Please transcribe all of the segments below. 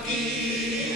aquí.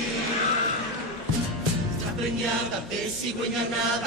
Está preñada de cigüeña nada,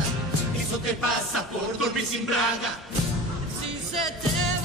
eso te pasa por dormir sin braga. Si se te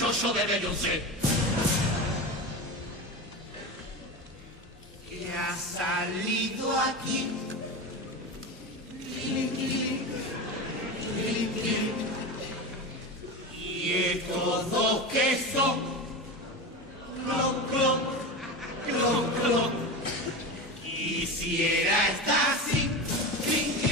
chocho de Beyoncé. Y a salir.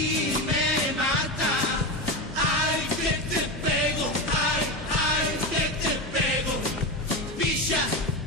Me mata, ay, que te pego, ay, ay, que te pego. Pilla,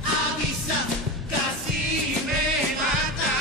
avisa, casi me mata.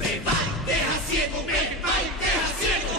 Me baila ciego, me baila ciego.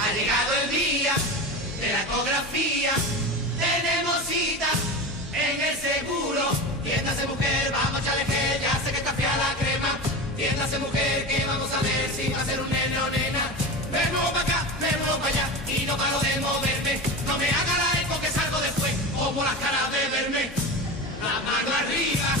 Ha llegado el día de la ecografía, tenemos citas en el seguro. Tiendas de mujer, vamos a echarle ya sé que está fea la crema. Tiéndase mujer que vamos a ver si va a ser un neno nena. Vemos para acá, vemos para allá y no paro de moverme. No me haga la eco que salgo después, como las caras de verme. La mano arriba.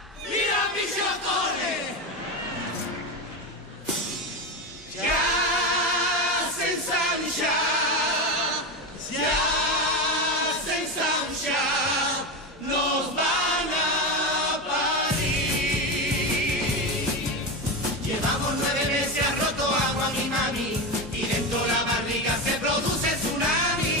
pavo nueve veces ha roto agua mi mami. Y dentro de la barriga se produce tsunami.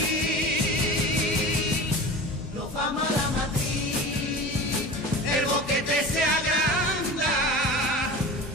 Nos vamos a la matriz, el boquete se agranda,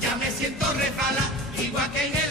ya me siento refala, igual que en el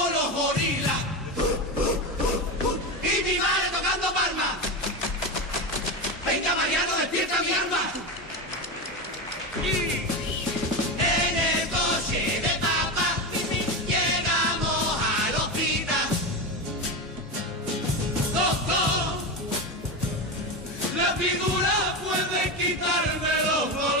servidura puede quitarme los dolores.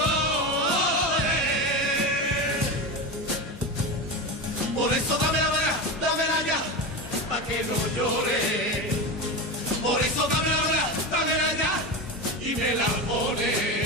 Por eso dame la vara, dame la ya, pa' que no llore. Por eso dame la vara, dame la ya, y me la pone.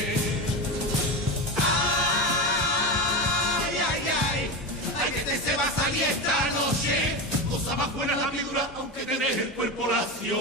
se va a salir esta noche. Cosa más buena la figura, aunque te deje el cuerpo lacio.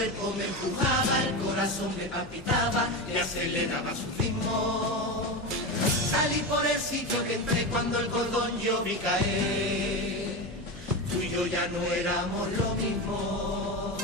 Cuerpo me empujaba, el corazón me palpitaba y aceleraba su ritmo. Salí por el sitio que entré cuando el cordón yo vi caer. Tú y yo ya no éramos lo mismo.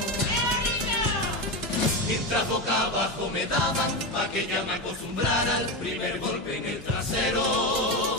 Mientras boca abajo me daban, pa' que ya me acostumbrara al primer golpe en el trasero.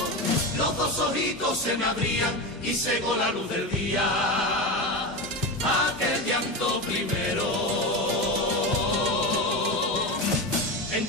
Los dos ojitos se me abrían y cegó la luz del día.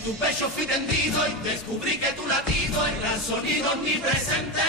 Tu pecho fui tendido y descubrí que tu latido era sonido omnipresente.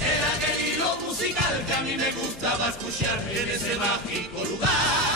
Era aquel hilo musical que a mí me gustaba escuchar en ese mágico lugar.